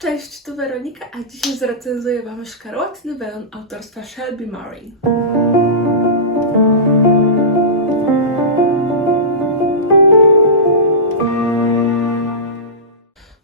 Cześć, tu Weronika, a dzisiaj zrecenzuję Wam Szkarłatny Welon autorstwa Shelby Murray.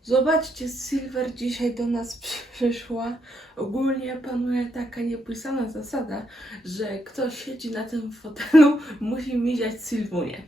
Zobaczcie, Silver dzisiaj do nas przyszła. Ogólnie panuje taka niepisana zasada, że kto siedzi na tym fotelu, musi miziać Sylwunię.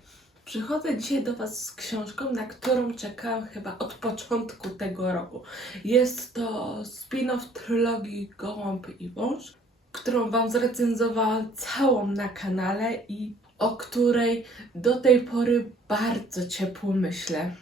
Przychodzę dzisiaj do Was z książką, na którą czekałam chyba od początku tego roku. Jest to spin-off trylogii Gołąb i Wąż, którą Wam zrecenzowałam całą na kanale i o której do tej pory bardzo ciepło myślę.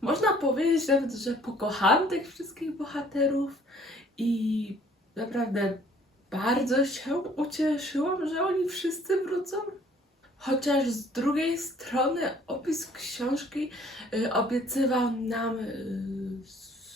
Można powiedzieć nawet, że pokochałam tych wszystkich bohaterów i naprawdę bardzo się ucieszyłam, że oni wszyscy wrócą. Chociaż z drugiej strony opis książki y, obiecywał nam y,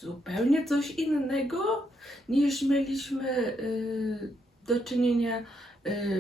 zupełnie coś innego niż mieliśmy y, do czynienia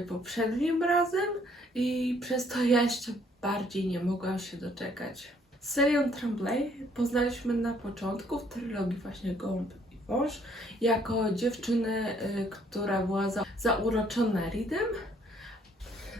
poprzednim razem i przez to ja jeszcze bardziej nie mogłam się doczekać. Serię Tremblay poznaliśmy na początku w trylogii właśnie Gołąb i Wąż jako dziewczynę, która była za, zauroczona Reedem,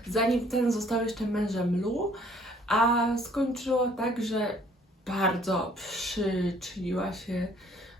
zanim ten został jeszcze mężem Lu, a skończyło tak, że bardzo przyczyniła się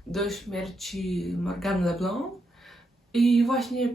do śmierci Morgane LeBlanc i właśnie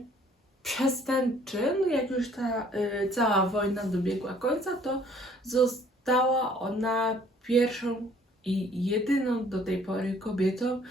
przez ten czyn, jak już ta y, cała wojna dobiegła końca, to została ona pierwszą i jedyną do tej pory kobietą,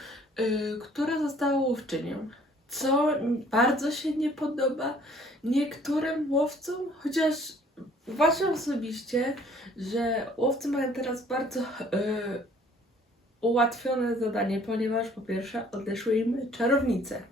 y, która została łowczynią. Co bardzo się nie podoba niektórym łowcom, chociaż uważam osobiście, że łowcy mają teraz bardzo y, ułatwione zadanie, ponieważ po pierwsze odeszły im czarownice.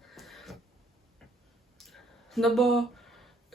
No bo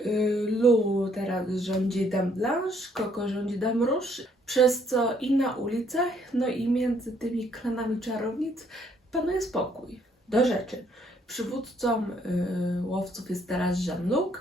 y, Lu teraz rządzi Dame Blanche, Coco rządzi Dame Rouge, przez co i na ulicach, no i między tymi klanami czarownic panuje spokój. Do rzeczy. Przywódcą y, łowców jest teraz Jean-Luc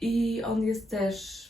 i on jest też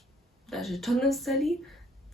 narzeczonym Seli,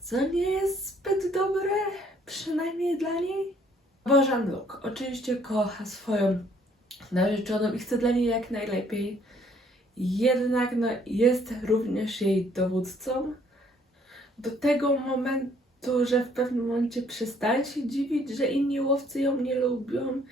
co nie jest zbyt dobre, przynajmniej dla niej. Bo Jean-Luc oczywiście kocha swoją narzeczoną i chce dla niej jak najlepiej. Jednak no, jest również jej dowódcą. Do tego momentu, że w pewnym momencie przestaje się dziwić, że inni łowcy ją nie lubią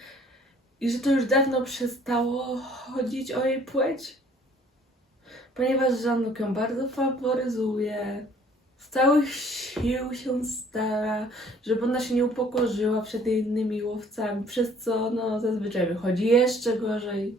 i że to już dawno przestało chodzić o jej płeć. Ponieważ Jean-Luc ją bardzo faworyzuje, z całych sił się stara, żeby ona się nie upokorzyła przed innymi łowcami, przez co no, zazwyczaj wychodzi jeszcze gorzej.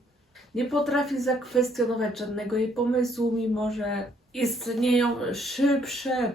Nie potrafi zakwestionować żadnego jej pomysłu, mimo że istnieją szybsze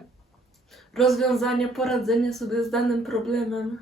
rozwiązania poradzenia sobie z danym problemem.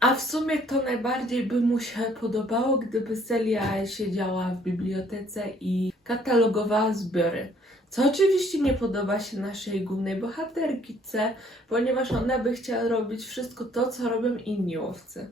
A w sumie to najbardziej by mu się podobało, gdyby Celia siedziała w bibliotece i katalogowała zbiory. Co oczywiście nie podoba się naszej głównej bohaterkice, ponieważ ona by chciała robić wszystko to, co robią inni łowcy.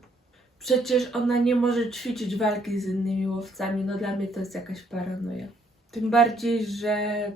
Przecież ona nie może ćwiczyć walki z innymi łowcami, no dla mnie to jest jakaś paranoja. Tym bardziej, że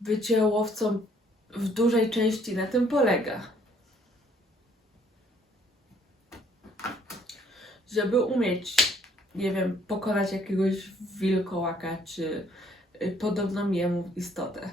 bycie łowcą w dużej części na tym polega. Żeby umieć, nie wiem, pokonać jakiegoś wilkołaka czy y, podobną jemu istotę.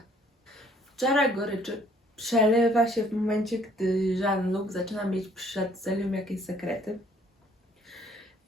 Czara goryczy przelewa się w momencie, gdy Jean-Luc zaczyna mieć przed Celią jakieś sekrety.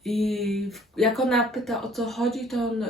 I jak ona pyta o co chodzi, to on y,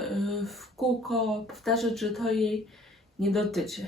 w kółko powtarza, że to jej nie dotyczy.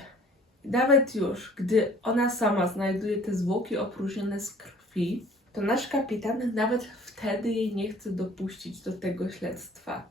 Nawet już, gdy ona sama znajduje te zwłoki opróżnione z krwi, to nasz kapitan nawet wtedy jej nie chce dopuścić do tego śledztwa.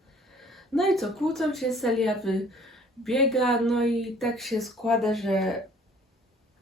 No i co, kłócą się, Celia wybiega, no i tak się składa, że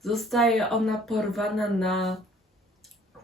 zostaje ona porwana na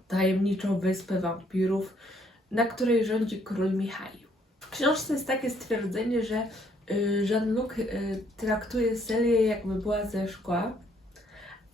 tajemniczą wyspę wampirów, na której rządzi król Michał. W książce jest takie stwierdzenie, że y, Jean-Luc y, traktuje Celię jakby była ze szkła,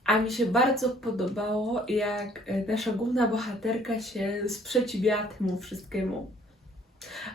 a mi się bardzo podobało, jak y, nasza główna bohaterka się sprzeciwiała temu wszystkiemu.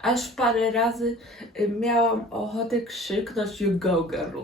Aż parę razy y, miałam ochotę krzyknąć You go girl.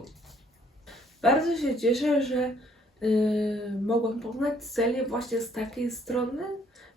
Bardzo się cieszę, że y, mogłam poznać Celię właśnie z takiej strony,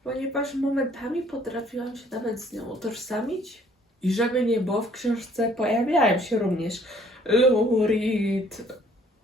ponieważ momentami potrafiłam się nawet z nią utożsamić. I żeby nie było, w książce pojawiają się również Lurid,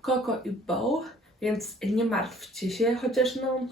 Coco i Bo, więc nie martwcie się, chociaż no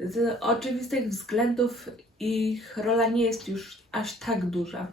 z oczywistych względów ich rola nie jest już aż tak duża.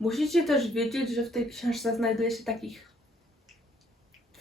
Musicie też wiedzieć, że w tej książce znajduje się takich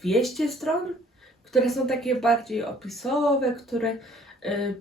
200 stron, które są takie bardziej opisowe, które y,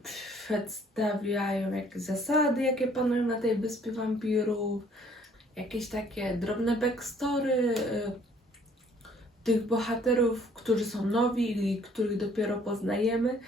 przedstawiają jakieś zasady, jakie panują na tej wyspie wampirów, jakieś takie drobne backstory y, tych bohaterów, którzy są nowi i których dopiero poznajemy.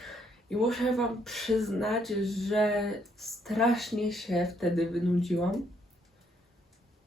I muszę Wam przyznać, że strasznie się wtedy wynudziłam.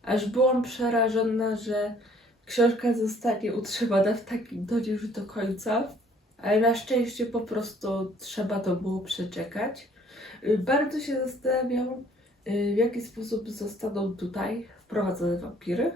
Aż byłam przerażona, że książka zostanie utrzymana w takim tonie już do końca. Ale na szczęście po prostu trzeba to było przeczekać. Bardzo się zastanawiam, y, w jaki sposób zostaną tutaj wprowadzone wampiry,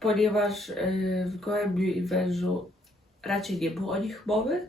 ponieważ y, w Gołębiu i Wężu raczej nie było o nich mowy.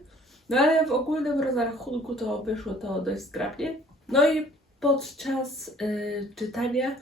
No ale w ogólnym rozrachunku to wyszło to dość zgrabnie. No i podczas y, czytania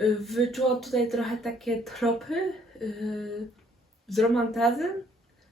y, wyczułam tutaj trochę takie tropy z romantazy.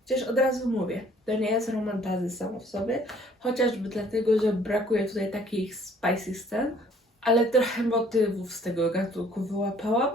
Chociaż od razu mówię, to nie jest romantazy samo w sobie, chociażby dlatego, że brakuje tutaj takich spicy scen, ale trochę motywów z tego gatunku wyłapałam.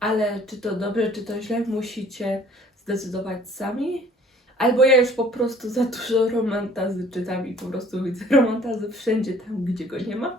Ale czy to dobrze, czy to źle, musicie zdecydować sami. Albo ja już po prostu za dużo romantazy czytam i po prostu widzę romantazy wszędzie tam, gdzie go nie ma.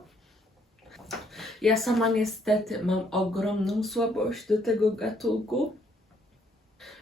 Ja sama niestety mam ogromną słabość do tego gatunku.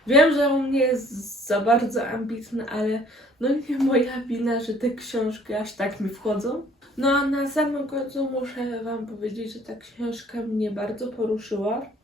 Wiem, że on nie jest za bardzo ambitny, ale no nie moja wina, że te książki aż tak mi wchodzą. No a na samym końcu muszę Wam powiedzieć, że ta książka mnie bardzo poruszyła.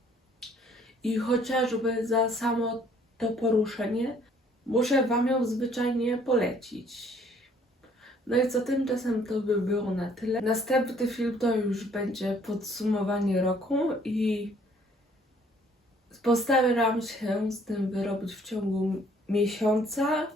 I chociażby za samo to poruszenie muszę Wam ją zwyczajnie polecić. No i co tymczasem to by było na tyle. Następny film to już będzie podsumowanie roku i postaram się z tym wyrobić w ciągu miesiąca,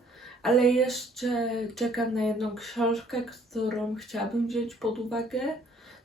ale jeszcze czekam na jedną książkę, którą chciałabym wziąć pod uwagę.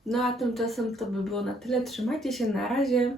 No a tymczasem to by było na tyle. Trzymajcie się, na razie.